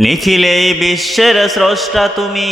নিখিলে বিশ্বের স্রষ্টা তুমি,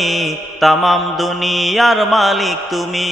তামাম দুনিয়ার মালিক তুমি।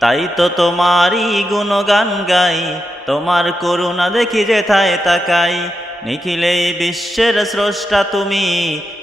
তাই তো তোমারই গুণগান গাই, তোমার করুণা দেখি যেথায় তাকাই। নিখিলে বিশ্বের স্রষ্টা তুমি,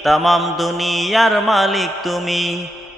তামাম দুনিয়ার মালিক তুমি।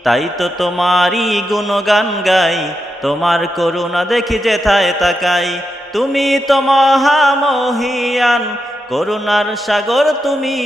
তাই তো তোমারই গুণগান গাই, তোমার করুণা দেখি যেথায় তাকাই। তুমি তো মহামহিয়ান করুণার সাগর তুমি,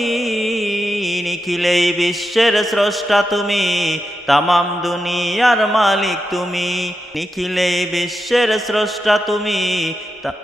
নিখিলেই বিশ্বের স্রষ্টা তুমি, তামাম দুনিয়ার মালিক তুমি, নিখিলেই বিশ্বের স্রষ্টা তুমি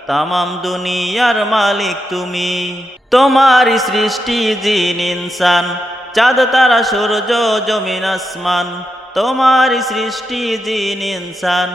তামাম দুনিয়ার মালিক তুমি। তোমার সৃষ্টি জিন, ইনসান, চাঁদ, তারা, সূর্য, জমিন, আসমান। তোমার সৃষ্টি জিন, ইনসান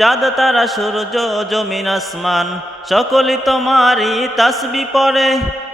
চাঁদ, তারা সূর্য, জমিন, আসমান সকলে তোমারই তাসবি পড়ে।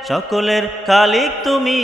সকলের খালিক তুমি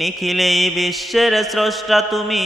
নিখিলেই বিশ্বের স্রষ্টা তুমি,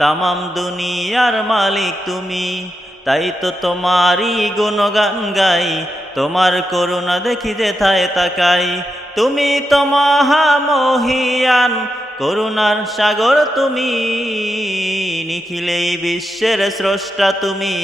তামাম দুনিয়ার মালিক তুমি। তাই তো তোমারই গুণগান গাই, তোমার করুণা দেখি যেথায় তাকাই। তুমি তো মহামহিয়ান করুণার সাগর তুমি নিখিলেই বিশ্বের স্রষ্টা তুমি,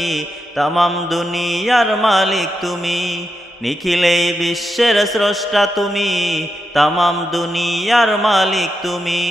তামাম দুনিয়ার মালিক তুমি নিখিলেই বিশ্বের স্রষ্টা তুমি, তামাম দুনিয়ার মালিক তুমি।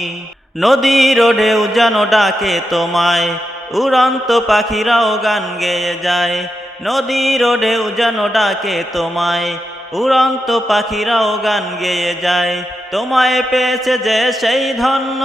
নদীর ঢেউ যেন ডাকে তোমায়, উড়ন্ত পাখিরাও গান গেয়ে যায়। নদীর ঢেউ যেন ডাকে তোমায় উড়ন্ত পাখিরাও গান গেয়ে যায়। তোমায় পেয়েছে যে সেই ধন্য,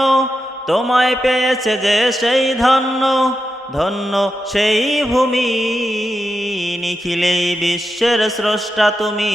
তোমায় পেয়েছে যে সেই ধন্য ধন্য সেই ভূমি। নিখিলেই বিশ্বের স্রষ্টা তুমি,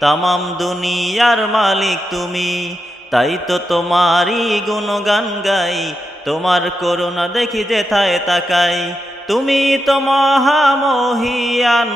তামাম দুনিয়ার মালিক তুমি। তাই তো তোমারই গুণগান গাই, তোমার করুণা দেখি যেথায় তাকাই। তুমি তো মহামহিয়ান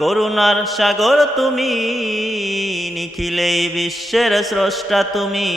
করুণার সাগর তুমি নিখিলেই বিশ্বের স্রষ্টা তুমি,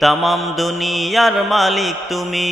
তামাম দুনিয়ার মালিক তুমি।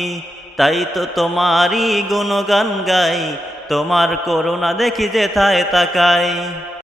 তাই তো তোমারই গুণগান গাই, তোমার করুণা দেখি যে যেথায় তাকাই।